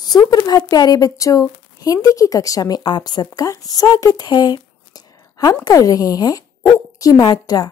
सुप्रभात प्यारे बच्चों, हिंदी की कक्षा में आप सबका स्वागत है। हम कर रहे हैं उ की मात्रा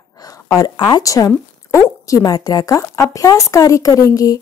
और आज हम उ की मात्रा का अभ्यास कार्य करेंगे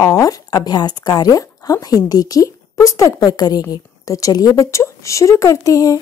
और अभ्यास कार्य हम हिंदी की पुस्तक पर करेंगे। तो चलिए बच्चों, शुरू करते हैं।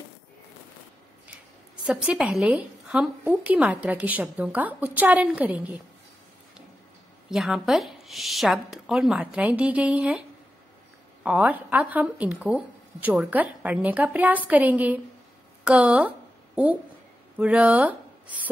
सबसे पहले हम उ की मात्रा के शब्दों का उच्चारण करेंगे। यहाँ पर शब्द और मात्राएँ दी गई हैं। और अब हम इनको जोड़कर पढ़ने का प्रयास करेंगे। क, उ, र, स,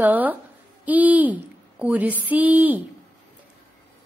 ई, कुर्सी।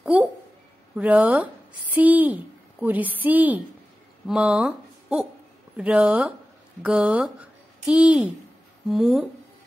कु, र, सी, कुर्सी। म, उ, र, ग, ई, मु,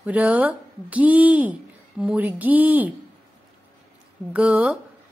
र गी मुर्गी। ग,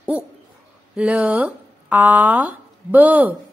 उ, ल, आ, ब।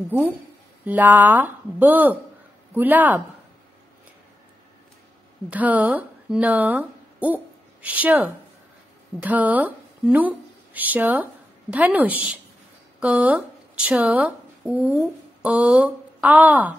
गु, ला, ब, गुलाब। ध, न, उ, श। ध, नु, श, धनुष। क, छ, उ, अ, आ।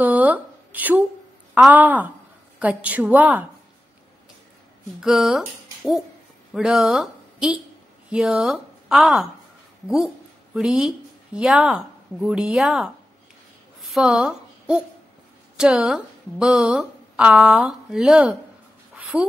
क, छु, आ, कछुआ। ग, उ ड़ इ, य, आ। गु या। गुड़िया, फ, उ, ट, ब, आ, ल, फु,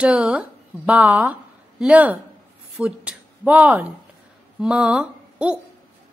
ट, बा, ल, फुटबॉल, म, उ,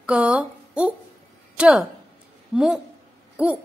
क, उ, ट, मु, कु,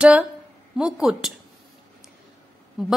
ट, मुकुट, ब,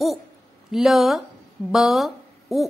उ, ल, ब, उ,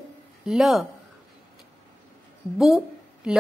ल, बु ल,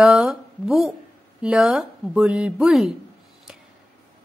बु ल, बुलबुल।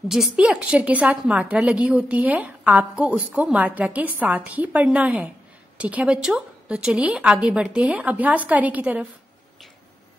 जिस भी अक्षर के साथ मात्रा लगी होती है, आपको उसको मात्रा के साथ ही पढ़ना है। ठीक है बच्चों? तो चलिए आगे बढ़ते हैं अभ्यास कार्य की तरफ़।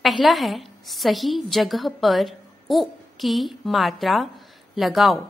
पहला है, सही जगह पर उ की मात्रा लगाओ।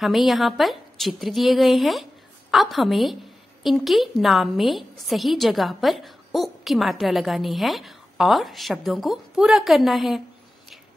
हमें यहाँ पर चित्र दिए गए हैं। अब हमें इनके नाम में सही जगह पर उ की मात्रा लगानी है और शब्दों को पूरा करना है।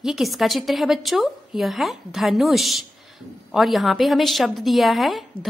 ये किसका चित्र है बच्चों? यह है धनुष। और यहाँ पे हमें शब्द दिया है ध,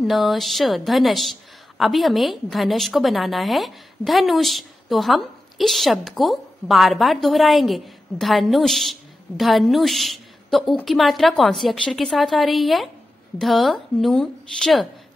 न, श धनश अभी हमें धनुष को बनाना है धनुष। तो हम इस शब्द को बार बार दोहराएँगे। धनुष धनुष। तो उ की मात्रा कौन सी अक्षर के साथ आ रही है? ध, नु, श,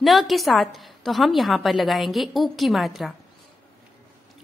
न के साथ। तो हम यहाँ पर लगाएँगे ऊ की मात्रा।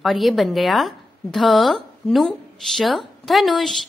और ये बन गया ध, नु, श, धनुष।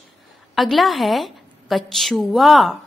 अगला है कछुआ।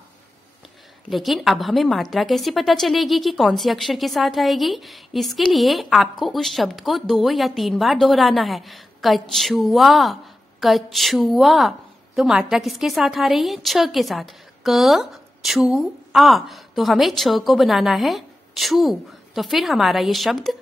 लेकिन अब हमें मात्रा कैसे पता चलेगी कि कौन सी अक्षर के साथ आएगी? इसके लिए आपको उस शब्द को दो या तीन बार दोहराना है। कछुआ कछुआ। तो मात्रा किसके साथ आ रही है? छ के साथ। क, छु, आ। तो हमें छ को बनाना है छू। तो फिर हमारा ये शब्द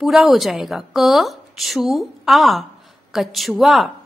पूरा हो जाएगा। क, छू, आ। कछुआ।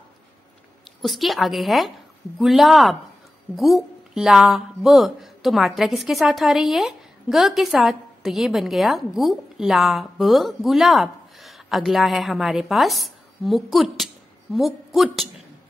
उसके आगे है गुलाब। गुलाब। तो मात्रा किसके साथ आ रही है? ग के साथ। तो ये बन गया गुलाब। गुलाब। अगला है हमारे पास मुकुट। मुकुट।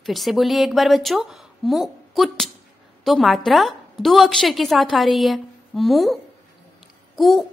फिर से बोलिए एक बार बच्चों। मुकुट। तो मात्रा दो अक्षर के साथ आ रही है। मु, कु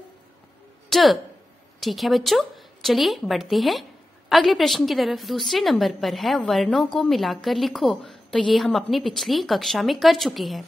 ठीक है बच्चों? चलिए बढ़ते हैं। अगले प्रश्न की तरफ़। दूसरे नंबर पर है, वर्णों को मिलाकर लिखो। तो ये हम अपनी पिछली कक्षा में कर चुके हैं।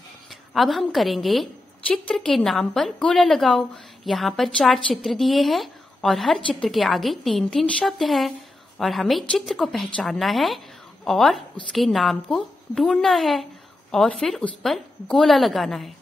अब हम करेंगे चित्र के नाम पर गोला लगाओ। यहाँ पर चार चित्र दिए हैं और हर चित्र के आगे तीन तीन शब्द है। और हमें चित्र को पहचानना है और उसके नाम को ढूंढना है और फिर उस पर गोला लगाना है।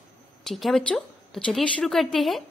ठीक है बच्चों? तो चलिए शुरू करते हैं।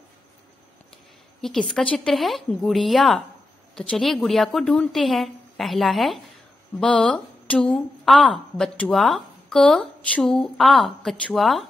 ये किसका चित्र है? गुड़िया। तो चलिए गुड़िया को ढूंढते हैं। पहला है ब, टू, आ। बटुआ, क, छू, आ। कछुआ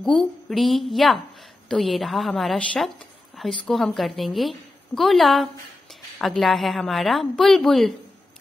गुड़िया तो ये रहा हमारा शब्द। इसको हम कर देंगे गोला। अगला है हमारा बुलबुल।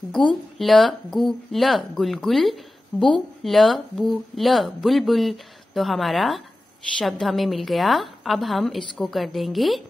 गु, ल गु, ल। गुलगुल, बु, ल बु, ल। बुलबुल। तो हमारा शब्द हमें मिल गया। अब हम इसको कर देंगे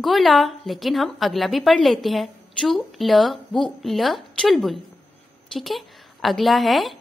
गोला। लेकिन हम अगला भी पढ़ लेते हैं। चू, ल, बु, ल, चुलबुल। ठीक है? अगला है,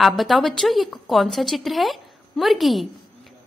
आप बताओ बच्चों, ये कौन सा चित्र है? मुर्गी।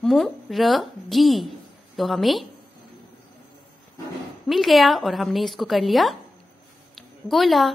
मुर्गी तो हमें मिल गया और हमने इसको कर लिया गोला।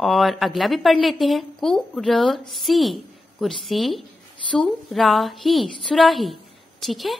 और अगला भी पढ़ लेते हैं। कुरसी कुर्सी सुराही सुराही ठीक है?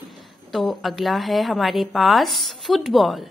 तो अगला है हमारे पास फुटबॉल।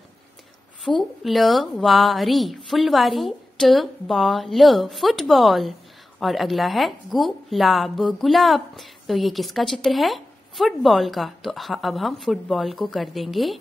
फुलवारी। फुलवारी ट बॉल, फुटबॉल। और अगला है गुलाब गुलाब। तो ये किसका चित्र है? फुटबॉल का। तो अब हम फुटबॉल को कर देंगे।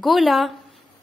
गोला।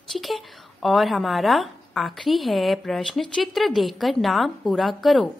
ठीक है? और हमारा आखिरी है प्रश्न चित्र देखकर नाम पूरा करो।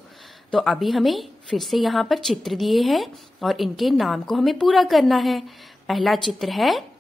तो अभी हमें फिर से यहाँ पर चित्र दिए हैं और इनके नाम को हमें पूरा करना है। पहला चित्र है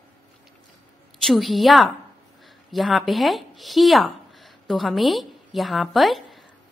चूहिया। यहाँ पे है हिया। तो हमें यहाँ पर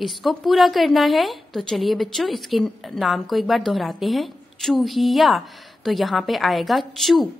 इसको पूरा करना है। तो चलिए बच्चों, इसके नाम को एक बार दोहराते हैं। चूहिया। तो यहाँ पे आएगा चू।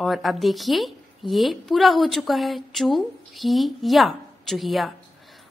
और अब देखिए, ये पूरा हो चुका है। चूहिया। चूहिया।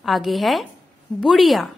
आगे है बुढ़िया।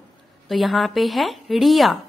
तो यहाँ पे है रिया।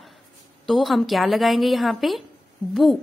तो हम क्या लगाएँगे यहाँ पे? बू।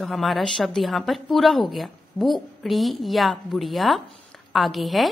तो हमारा शब्द यहाँ पर पूरा हो गया। बुढ़िया बुढ़िया, आगे है।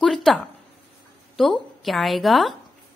कुर्ता तो क्या आएगा?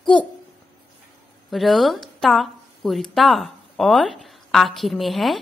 कु। रता, कुर्ता, और आखिर में है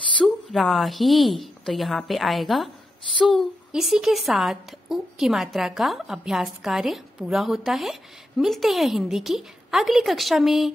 सुराही तो यहाँ पे आएगा सु। इसी के साथ उ की मात्रा का अभ्यास कार्य पूरा होता है। मिलते हैं हिंदी की अगली कक्षा में।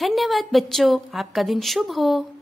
धन्यवाद बच्चों आपका दिन शुभ हो।